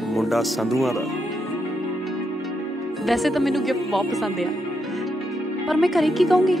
ਮੁੰਡਾ ਸੰਧੂਆਂ ਦਾ। ਵੈਸੇ ਤਾਂ ਮੈਨੂੰ ਗਿਫਟ ਬਹੁਤ ਪਸੰਦ ਆ। ਪਰ ਮੈਂ ਘਰੇ ਕੀ ਕਹੂੰਗੀ?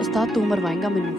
ਉਸਤਾਦ ਤੂੰ ਮਰਵਾਏਗਾ ਮੈਨੂੰ।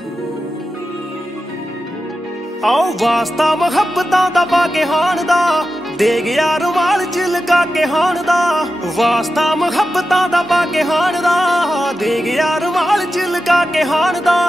ਆਓ ਵਾਸਤਾ ਮੁਹੱਬਤਾਂ ਦਾ ਬਾਗੇ ਹਾਣ ਦਾ। ਦੇ ਗਿਆ ਰੁਮਾਲ ਚ ਲਗਾ ਕੇ ਹਾਣ ਦਾ। ਵਾਸਤਾ ਮੁਹੱਬਤਾਂ ਦਾ ਬਾਗੇ ਹਾਣ ਦਾ। ਦੇ ਗਿਆ ਰੁਮਾਲ ਚ ਲਗਾ ਕੇ ਹਾਣ ਦਾ।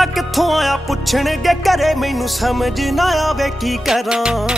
ਕਿਨੇ ਕਿੱਥੋਂ ਆਇਆ? ਪੁੱਛਣਗੇ ਘਰੇ, ਮੈਨੂੰ ਸਮਝ ਨਾ ਆਵੇ ਕੀ ਕਰਾਂ।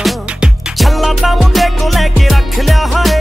ਛੱਲਾ ਤਾਂ ਮੁੰਡੇ ਕੋ ਲੈ ਕੇ ਰੱਖ ਲਿਆ ਹਾਏ।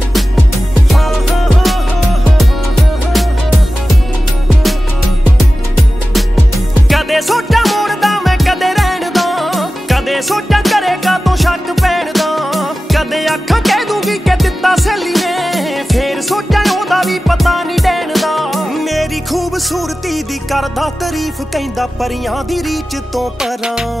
ਕਰਦਾ ਤਾਰੀਫ ਕਹਿੰਦਾ ਪਰੀਆਂ ਦੀ ਰੀਚ ਤੋਂ ਪਰਾਂ।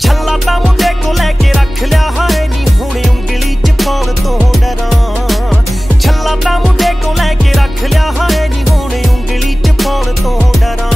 ਛੱਲਾ ਤਾਂ ਮੁੰਡੇ ਕੋ ਲੈ ਕੇ ਰੱਖ ਲਿਆ, ਹਾਏ ਨਹੀਂ ਹੁਣ ਉਂਗਲੀ ਚ ਪਾਉਣ ਤੋਂ ਡਰਾਂ। ਛੱਲਾ ਤਾਂ ਮੁੰਡੇ ਕੋ ਲੈ ਕੇ ਰੱਖ ਲਿਆ, ਹਾਏ ਨਹੀਂ ਹੁਣ ਉਂਗਲੀ ਚ ਪਾਉਣ ਤੋਂ ਡਰਾਂ।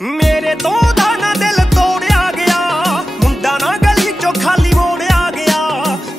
ਮੇਰੇ ਤੋਂ ਦਾ ਨਾ ਦਿਲ ਤੋੜਿਆ ਗਿਆ, ਮੁੰਡਾ ਨਾ ਗਲੀ ਚੋਂ ਖਾਲੀ ਮੋੜਿਆ ਗਿਆ।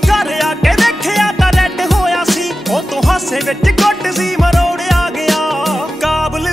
ਘਰ ਆ ਕੇ ਦੇਖਿਆ ਤਾਂ ਰੈੱਡ ਹੋਇਆ ਸੀ, ਉਹ ਤੋਂ ਹਾਸੇ ਵਿੱਚ ਗੁੱਟ ਸੀ ਮਰੋੜਿਆ।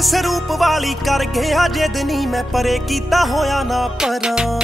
ਕਾਬਲ ਸਰੂਪ ਵਾਲੀ ਕਰ ਗਿਆ ਜਿੱਦ ਨਹੀਂ ਮੈਂ ਪਰੇ ਕੀਤਾ ਹੋਇਆ ਨਾ ਪਰਾਂ।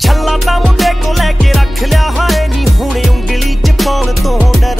ਛੱਲਾ ਤਾਂ ਮੁੰਡੇ ਕੋ ਲੈ ਕੇ ਰੱਖ ਲਿਆ, ਹਾਏ ਨਹੀਂ ਹੁਣ ਉਂਗਲੀ ਚ ਪਾਉਣ ਤੋਂ ਡਰ।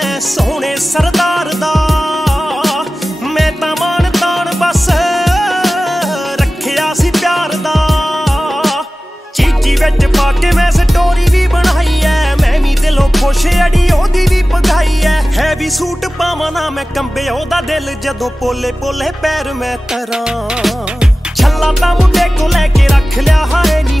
ਵਿੱਚ ਮੈਂ ਸਟੋਰੀ ਵੀ ਬਣਾਈ ਐ। ਮੈਂ ਵੀ ਦਿਲੋਂ ਖੁਸ਼ ਅੜੀ ਉਹਦੀ ਵੀ ਪਗਾਈ ਐ। ਹੈ ਵੀ ਸੂਟ ਪਾਵਾਂ ਨਾ ਮੈਂ ਕੰਬੇ, ਉਹਦਾ ਦਿਲ ਜਦੋਂ ਪੋਲੇ ਪੋਲੇ ਪੈਰ ਮੈਂ ਤਰਾਂ। ਛੱਲਾ ਤਾਂ ਮੁੰਡੇ ਕੋ ਲੈ ਕੇ ਰੱਖ ਲਿਆ, ਹਾਏ ਨਹੀਂ